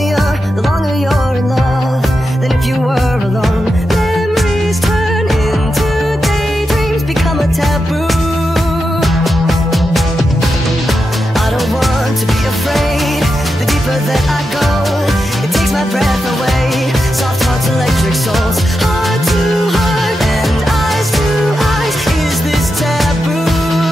me the longer you're in love.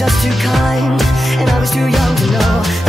just too kind, and I was too young to know.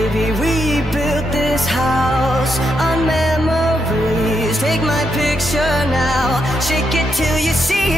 Baby, we built this house on memories. Take my picture now, shake it till you see.